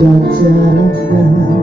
Kacarana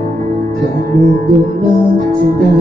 Kamu penuh cinta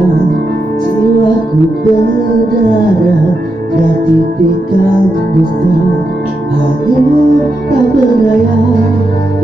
Jiwaku berdarah Ratifikan dusta Hanyut tak berdaya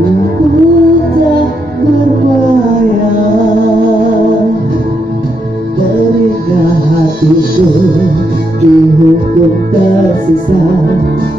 Lumpuh tak berbahaya Teringat hatiku Dihukum tersisa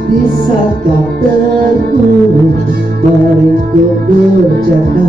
Disangka terkurung Berikut bencana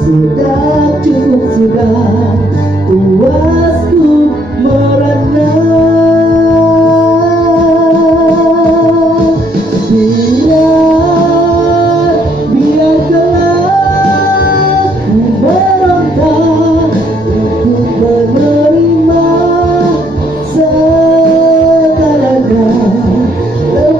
Sudah cukup sudah